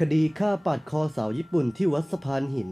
คดีฆ่าปาดคอสาวญี่ปุ่นที่วัดสะพานหิน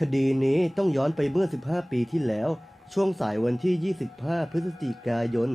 คดีนี้ต้องย้อนไปเมื่อ 15 ปีที่แล้ว ช่วงสายวันที่ 25 พฤศจิกายน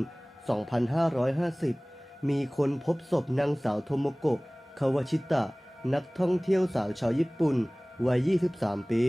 2550 มีคนพบศพนางสาวโทโมโกะ คาวาชิตะ นักท่องเที่ยวสาวชาวญี่ปุ่น วัย 23 ปี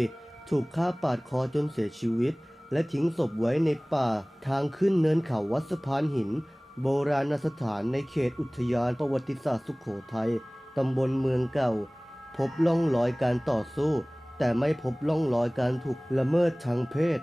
ถูกฆ่าปาดคอจนเสียชีวิต และทิ้งศพไว้ในป่า ทางขึ้นเนินเขาวัดสะพานหิน โบราณสถานในเขตอุทยานประวัติศาสตร์สุขโขทัย ตำบลเมืองเก่า พบร่องรอยการต่อสู้ แต่ไม่พบร่องรอยการถูกละเมิดทางเพศ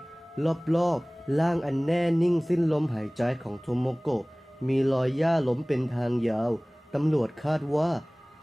รอบๆล่างอันแน่นิ่งสิ้นลมหายใจของโทโมโกะมีรอยหญ้าล้มเป็นทางยาว ตำรวจคาดว่า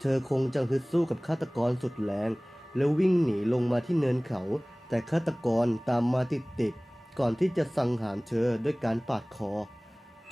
เธอคงจะฮึดสู้กับฆาตกรสุดแรง แล้ววิ่งหนีลงมาที่เนินเขา แต่ฆาตกรตามมาติดๆก่อนที่จะสังหารเธอด้วยการปาดคอ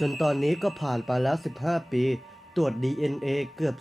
จนตอนนี้ก็ผ่านไปแล้ว 15 ปี ตรวจ DNA เกือบ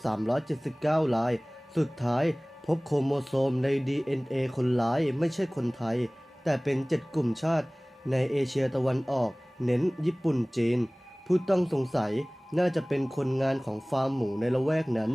379 ลาย สุดท้ายพบโครโมโซมใน DNA คนร้ายไม่ใช่คนไทย แต่เป็น7กลุ่มชาติในเอเชียตะวันออก เน้นญี่ปุ่นจีน ผู้ต้องสงสัยน่าจะเป็นคนงานของฟาร์มหมูในละแวกนั้น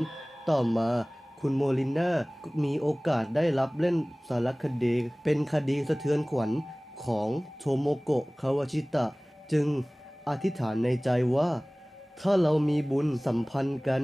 ต่อมาคุณโมลิน่ามีโอกาสได้รับเล่นสารคดี เป็นคดีสะเทือนขวัญของโทโมโกะคาวาชิตะ จึงอธิษฐานในใจว่า ถ้าเรามีบุญสัมพันธ์กัน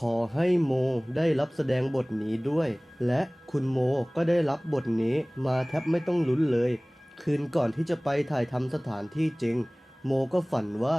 ขอให้โมได้รับแสดงบทนี้ด้วย และคุณโมก็ได้รับบทนี้มาแทบไม่ต้องลุ้นเลย คืนก่อนที่จะไปถ่ายทำสถานที่จริง โมก็ฝันว่า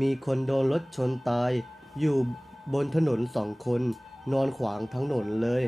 มีคนโดนรถชนตาย อยู่บนถนนสองคน นอนขวางทั้งถนนเลย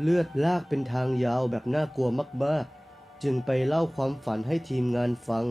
เลือดลากเป็นทางยาวแบบน่ากลัวมากๆ จึงไปเล่าความฝันให้ทีมงานฟัง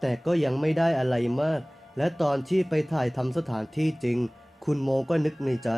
แต่ก็ยังไม่ได้อะไรมาก และตอนที่ไปถ่ายทำสถานที่จริง คุณโมก็นึกในใจ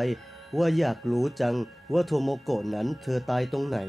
ว่าอยากรู้จังว่าโทโมโกะนั้นเธอตายตรงไหน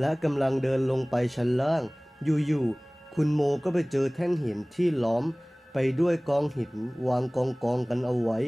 และกำลังเดินลงไปชั้นล่าง อยู่ๆคุณโมก็ไปเจอแท่งหินที่ล้อม ไปด้วยกองหินวางกองกองๆกันเอาไว้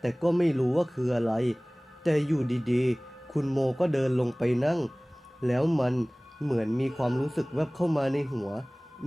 แต่ก็ไม่รู้ว่าคืออะไร แต่อยู่ดีๆ คุณโมก็เดินลงไปนั่ง แล้วมันเหมือนมีความรู้สึกแวบเข้ามาในหัว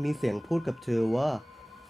มีเสียงพูดกับเธอว่า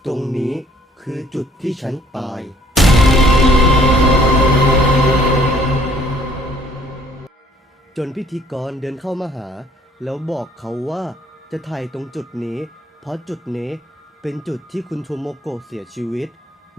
ตรงนี้ คือจุดที่ฉันตาย จนพิธีกรเดินเข้ามาหา แล้วบอกเขาว่าจะถ่ายตรงจุดนี้ เพราะจุดนี้เป็นจุดที่คุณโทโมโกะเสียชีวิต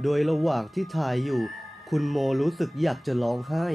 โดยระหว่างที่ถ่ายอยู่ คุณโมรู้สึกอยากจะร้องไห้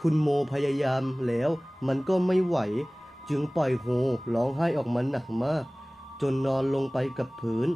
คุณโมพยายามแล้วมันก็ไม่ไหว จึงปล่อยโฮร้องไห้ออกมาหนักมาก จนนอนลงไปกับพื้น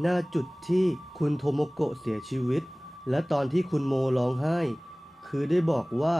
หน้าจุดที่คุณโทโมโกะเสียชีวิต และตอนที่คุณโมร้องไห้ คือได้บอกว่า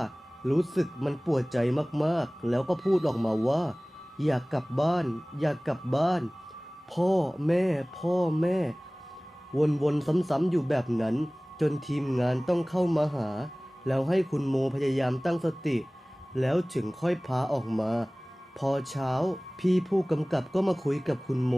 รู้สึกมันปวดใจมากๆ แล้วก็พูดออกมาว่า อยากกลับบ้าน อยากกลับบ้าน พ่อแม่ พ่อแม่ วนๆซ้ำๆอยู่แบบนั้น จนทีมงานต้องเข้ามาหา แล้วให้คุณโมพยายามตั้งสติ แล้วถึงค่อยพาออกมา พอเช้าพี่ผู้กำกับก็มาคุยกับคุณโม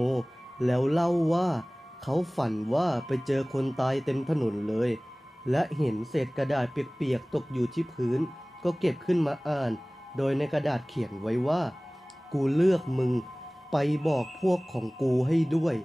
แล้วเล่าว่า เขาฝันว่าไปเจอคนตายเต็มถนนเลย และเห็นเศษกระดาษเปียกๆตกอยู่ที่พื้น ก็เก็บขึ้นมาอ่าน โดยในกระดาษเขียนไว้ว่า กูเลือกมึง ไปบอกพวกของกูให้ด้วย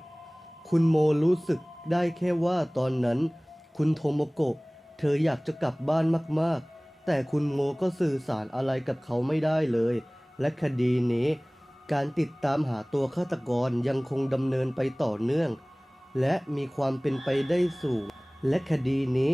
คุณโมรู้สึกได้แค่ว่าตอนนั้น คุณโทโมโกะ เธออยากจะกลับบ้านมากๆ แต่คุณโมก็สื่อสารอะไรกับเขาไม่ได้เลย และคดีนี้ การติดตามหาตัวฆาตกรยังคงดำเนินไปต่อเนื่อง และมีความเป็นไปได้สูง และคดีนี้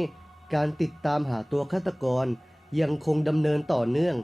การติดตามหาตัวฆาตกรยังคงดำเนินต่อเนื่อง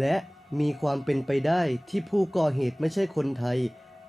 และมีความเป็นไปได้ที่ผู้ก่อเหตุไม่ใช่คนไทย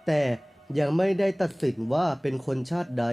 แต่ยังไม่ได้ตัดสินว่าเป็นคนชาติใด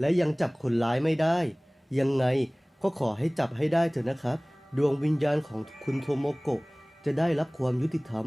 และยังจับคนร้ายไม่ได้ ยังไงก็ขอให้จับให้ได้เถอะนะครับ ดวงวิญญาณของคุณโทโมโกะจะได้รับความยุติธรรม